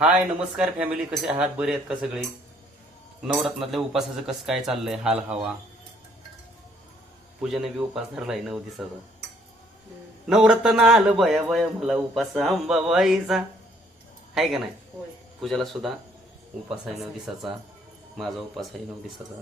हाय नमस्कार फॅमिली कसे आहात? बरे आहेत का सगळे? नवरत्नातल्या उपासाचं कसं काय चाललंय? हाल हवा? पूजाने बी उपास धरलाय नऊ दिवसाचा. नवरत्न आलं बया बया मला उपास अंबाबाईचा आहे का नाही? पूजाला सुद्धा उपास आहे नऊ दिवसाचा. माझा उपास आहे नऊ दिवसाचा.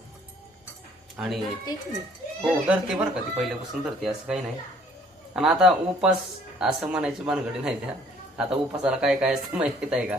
आणि हो धरते बरं का ती पहिल्यापासून धरते असं काही नाही. आणि आता उपास असं म्हणायची भानगडी नाही त्या. आता उपासाला काय काय असतं माहिती आहे का?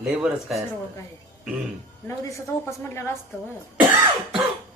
लय बरंच काय सर्व असतं. काय. नऊ दिवसाचा उपास म्हटल्यावर असतं होय.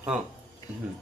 हं. हम्म.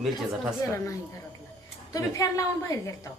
मिरचीचा गेला ठसका. नाही घरातला. तुम्ही फॅन लावून बाहेर गेलता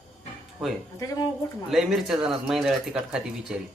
होय. त्याच्यामुळे मार लय मिरच्या जाणार मैंदळ्या तिखट खाती बिचारी.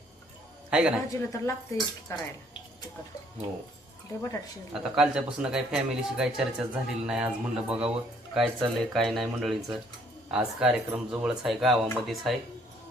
आहे का नाही? भाजीला तर लागतं करायला. तिखट. हो. बटाटा शिजले. आता कालच्यापासून काही फॅमिलीशी काही चर्चा झालेली नाही. आज म्हणलं बघावं काय चाललंय काय नाही मंडळीचं. आज कार्यक्रम जवळच आहे गावामध्येच आहे.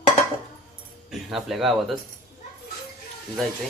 आपल्या गावातच. जायचंय.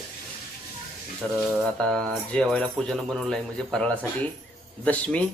तर अं, आता जेवायला पूजन बनवलं आहे म्हणजे फराळासाठी दशमी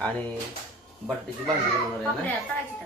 आणि बटाट्याची भाजी बनवणार आहे ना?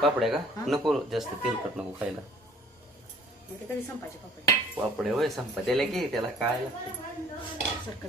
पापड्या का? नको जास्त तेलकट नको खायला. पापड्या. होय संपा त्याला की त्याला काय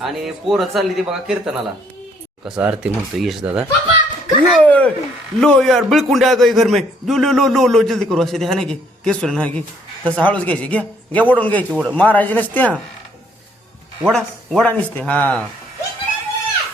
आणि पोरं चालली ती बघा कीर्तनाला. कसं आरती म्हणतो यश दादा? लो यार बिलकुंड आ गई घर में. लो लो लो लो लो जल्दी करू असे ध्यान की केसुर ना की तसं हळूच घ्यायची घ्या. घ्या ओढून घ्यायची ओढ मारायची नसते हा. वडा वडा नसते हा.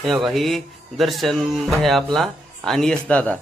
हे बघा ही दर्शन भाई आपला आणि यश दादा.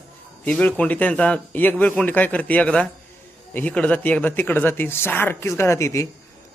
ती बिळकुंडी त्यांचा एक बिळकुंडी काय करते एकदा इकडं जाते एकदा तिकडं जाते सारखीच घरात येते.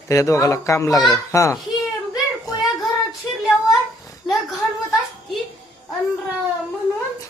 त्या दोघाला काम लागलं. हा बिरकोया घरात शिरल्यावर लय घाण होत असती अन र- म्हणून लावायची असती की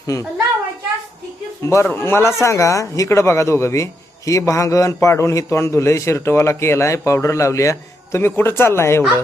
बर मला सांगा इकडं बघा दोघं बी. ही भांगण पाडून ही तोंड धुलय शर्टवाला केलाय पावडर लावल्या. तुम्ही कुठं चाललाय एवढं?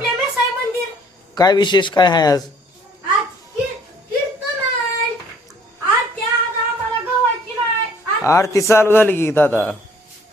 काय विशेष काय आहे आज? आहे आरती चालू झाली की दादा.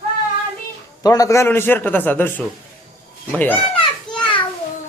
हा, तोंडात घालून शर्ट तसा दर्शो. भैया.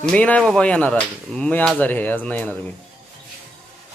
मी नाही बाबा येणार आज. मी आजारी आहे आज नाही येणार मी.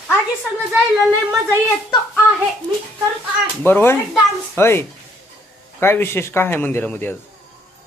आजी संग जायला लय मजा येतो आहे मी करत आहे. बरं होय? डान्स होय. काय विशेष काय आहे मंदिरामध्ये आज?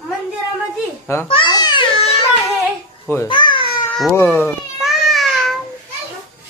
मंदिरामध्ये हा? आज कीर्तन आहे होय. हो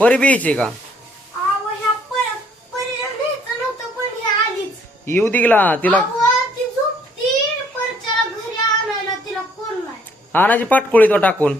परी बीचे का? अहो, ह्या पर- परीला न्यायचं नव्हतं पण ही आलीच. येऊ दिला तिला अहो, ती झोपती परच्याला घरी आणायला तिला कोण नाही. आणाची पाटकोळी तो टाकून.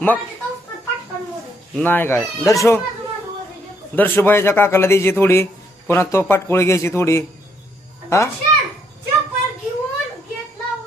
मग? नाही काय? दर्शो. माझं दर्शुभाईच्या काकाला द्यायची थोडी. पुन्हा तो पाटकोळी घ्यायची थोडी. हा?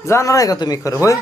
जाणार आहे का तुम्ही खरं? होय?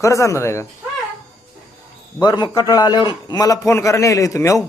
खरं जाणार आहे का? बरं मग कटाळा आल्यावर मला फोन करा नेलंय तुम्ही हो.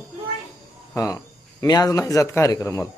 हां. मी आज नाही जात कार्यक्रमाला.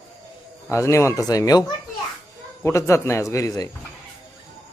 आज निवांतच आहे मी हो. कुठंच जात नाही आज घरीच आहे.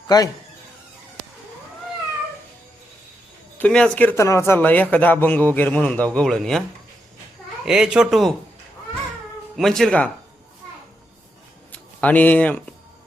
काय? तुम्ही आज कीर्तनाला चालला एखादा अभंग वगैरे म्हणून जाऊ गवळणी हा? ए छोटू म्हणशील का? आणि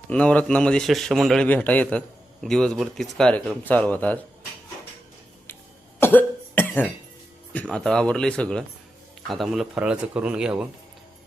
नवरत्नामध्ये शिष्यमंडळी भेटा येतात. दिवसभर तीच कार्यक्रम चालवत आज. आता आवरलंय सगळं. आता मुलं फराळाचं करून घ्यावं.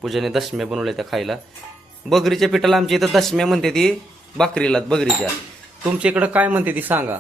पूजेने दशम्या बनवल्या त्या खायला. बगरीच्या पिठाला आमच्या इथं दशम्या म्हणते ती बाकरीला बगरीच्या तुमच्या इकडं काय म्हणते ती सांगा.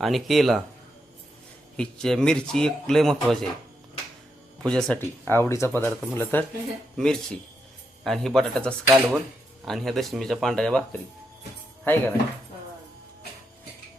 आणि केला. ही मिरची एक लय महत्वाची आहे. पूजेसाठी आवडीचा पदार्थ म्हटलं तर मिरची. आणि ही बटाट्याचा कालवण आणि ह्या दशमीच्या पांढऱ्या भाकरी. आहे का नाही?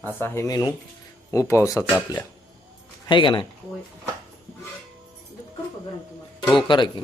असा आहे मेनू उपवासाचा आपल्या. आहे का नाही? हो करा की.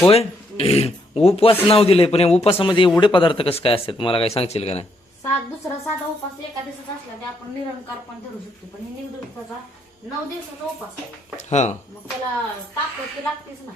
होय? उपवास नाव दिले पण या उपवासामध्ये एवढे पदार्थ कसं काय असतात? मला काही सांगशील का नाही? सात दुसरा साधा उपास एका दिवसाचा असला की आपण निरंकार पण धरू शकतो. पण हे नऊ दिवसाचा नऊ दिवसाचा उपास आहे. हां. मग त्याला ताकद लागतेच ना.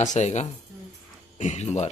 असं आहे का? बर.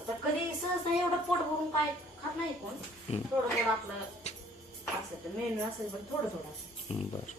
आता कधी सहसा एवढं पोट भरून काय खात नाही कोण. थोडं थोडं आपलं असं तर मेनू असेल पण थोडं थोडं असेल बर.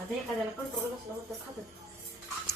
आता एखाद्याला कंट्रोल असलं होतं खात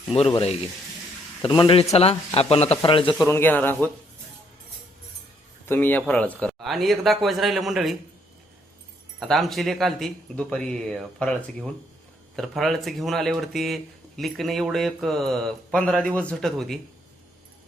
बरोबर आहे की. तर मंडळी चला आपण आता फराळाचं करून घेणार आहोत. तुम्ही या फराळाचं करा आणि एक दाखवायचं राहिलं मंडळी. आता आमची लेख आलती दुपारी फराळाचं घेऊन. तर फराळाचं घेऊन आल्यावरती लिकने एवढं एक पंधरा दिवस झटत होती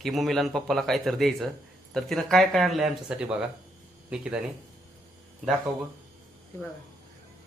की मम्मीला आणि पप्पाला काय तर द्यायचं. तर तिनं काय काय आणलंय आमच्यासाठी बघा निकिताने? दाखव ग हे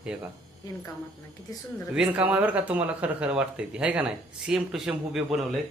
हे का? विणकामात ना किती सुंदर विणकामा बरं का तुम्हाला खरं खरं वाटतंय ती आहे का नाही? सेम टू सेम हुबे बनवलंय.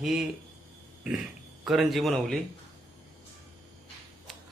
ही करंजी बनवली.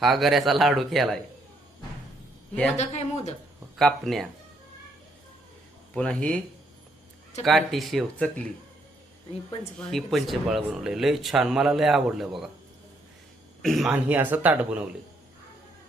हा गऱ्याचा लाडू केलाय. ह्या- मोदक आहे मोदक. कापण्या. पुन्हा ही काठी शेव चकली. आणि पंचफळ. ही पंचफळ बनवलंय. लय छान. मला लय आवडलं बघा. आणि हे असं ताट बनवले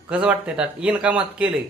कसं वाटतंय ताट? येन कामात केलंय.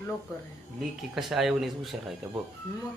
लोकर आहे. लिकी कशा आयोनीच हुशार आहे त्या बघ. मग?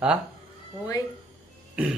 हा? होय.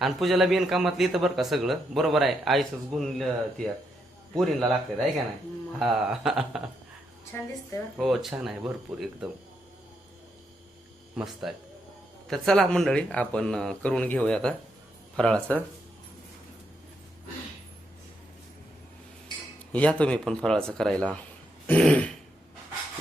आणि पूजाला बिन कामात येतं बरं का सगळं? बरोबर आहे. आईच गुण त्या पोरींला लागतात आहे का नाही? हा. छान हो छान आहे भरपूर एकदम. मस्त आहे. तर चला मंडळी आपण करून घेऊया आता फराळाचं. या तुम्ही पण फराळाचं करायला.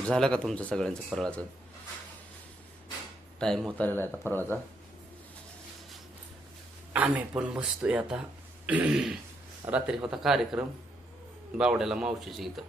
झालं का तुमचं सगळ्यांचं फराळाचं? टाईम होत आलेला आहे आता फराळाचा. आम्ही पण बसतोय आता. रात्री होता कार्यक्रम. बावड्याला मावशीच्या इथं.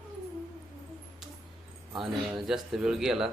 आणि जास्त वेळ गेला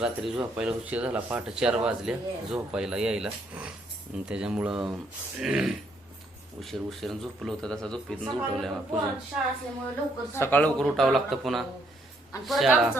रात्री झोपायला उशीर झाला पहाटे चार वाजल्या झोपायला यायला. त्याच्यामुळं उशीर उशीर झोपलं होतं तसा झोपेत उठवल्या पूजा. सकाळ लवकर उठावं लागतं पुन्हा. शाळा.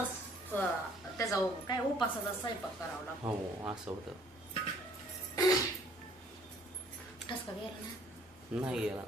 त्याचा काय उपासाचा स्वयंपाक करावा लागतो. हो असं होतं. नाही गेला.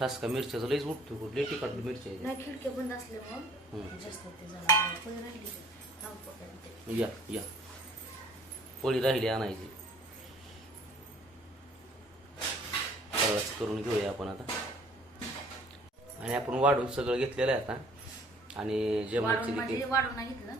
ठसका मिरच्याचं लईच उठतो कुठली तिखट मिरच्या आहेत. नाही खिडक्या बंद असल्यामुळं जास्त ते झालं राहिली पकडते. या या. पोळी राहिली आणायची. फराळाचं करून घेऊया आपण आता. आणि आपण वाढून सगळं घेतलेलं आहे आता. आणि जेवणाची देखील म्हणजे वाढून नाही घेतलं?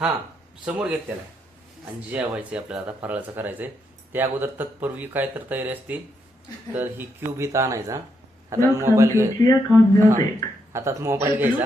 हा समोर घेतलेला आहे. आणि जेवायचे आपल्याला आता फराळाचं करायचंय. त्या अगोदर तत्पूर्वी काय तर तयारी असते तर ही क्यूब इथं आणायचा. हातात मोबाईल घ्यायचा. हातात मोबाईल घ्यायचा.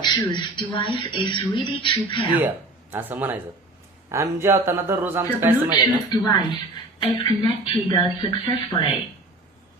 क्लिअर असं म्हणायचं. आम्ही जेवताना दररोज आमचं काय successfully.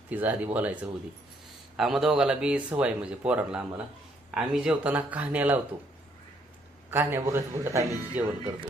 तिचं आधी बोलायचं होती आम्हा दोघाला बी सवय म्हणजे पोरांना आम्हाला. आम्ही जेवताना कहाण्या लावतो. कहाण्या बघत बघत आम्ही जेवण करतो.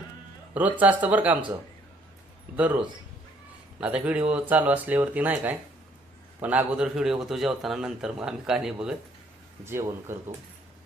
रोजचं असतं बरं का आमचं. दररोज. आता व्हिडिओ चालू असल्यावरती नाही काय? पण अगोदर व्हिडिओ होतो जेवताना नंतर मग आम्ही कहाणी बघत जेवण करतो.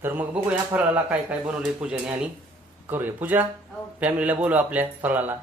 तर मग बघूया फराळाला काय काय बनवले पूजाने आणि करूया. पूजा हो. फॅमिलीला बोलू आपल्या फराळाला.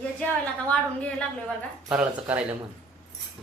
हे जेवायला आता वाढून घ्यायला लागलोय बरं का फराळाचं करायला म्हण.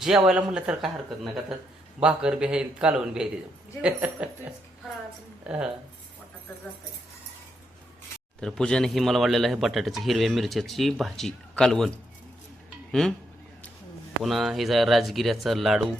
जेवायला म्हणलं तर काय हरकत नाही का तर भाकर बी आहे कालवण बी आहे तर पूजाने ही मला वाढलेलं आहे बटाट्याची हिरव्या मिरच्याची भाजी कालवण. हं? पुन्हा हे जा राजगिऱ्याचा लाडू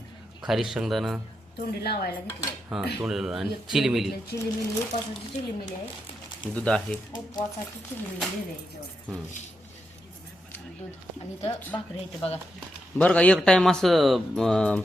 खारी शेंगदाणा. तोंडी लावायला घेतलंय. हां तोंडलेलं आणि चिली मिली. चिली मिली उपवासाची चिली मिली आहे. दूध आहे. उपवासाची चिली मिली आहे याच्यावर. दूध आणि इथं भाकरी येते बघा. बरं का एक टाइम असं अं,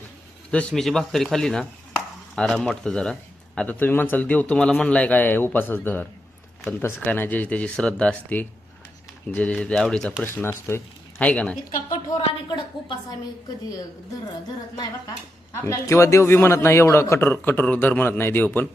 दशमीची भाकरी खाल्ली ना? आराम वाटतं जरा. आता तुम्ही म्हणसाल देव तुम्हाला म्हणलाय काय उपासच धर पण तसं काय नाही ज्याची त्याची श्रद्धा असते ज्याच्या त्याच्या आवडीचा प्रश्न असतोय. आहे का नाही? इतका कठोर आणि कडक उपास आम्ही कधी धर धरत नाही बरं का. आपल्याला किंवा देव बी म्हणत नाही एवढं कठोर कठोर धर म्हणत नाही देव पण.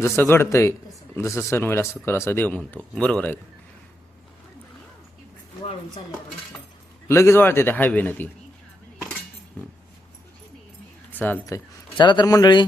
जसं घडतंय जसं सण होईल असं कर असं देव म्हणतो. बरोबर आहे का? वाळून चालल्यावर लगेच वाळते त्या हायवे ती. हं. चालतंय. चला तर मंडळी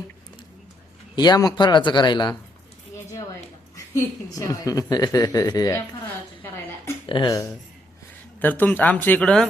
या मग फराळाचं करायला. या जेवायला. जेवायला. या फराळाचं करायला. हं. तर तुम आमच्या इकडं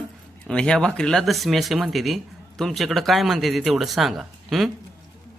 ह्या भाकरीला दसमी असे म्हणते ती. तुमच्या इकडं काय म्हणते ती तेवढं सांगा. हं?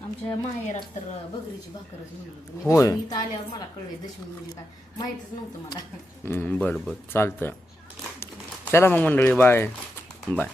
आमच्या माहेरात तर बकरीची भाकरच होय. इथं आल्यावर मला कळले दशमी म्हणजे काय. माहितच नव्हतं मला. हं, बरं बरं. चालतं चला मग मंडळी बाय. बाय.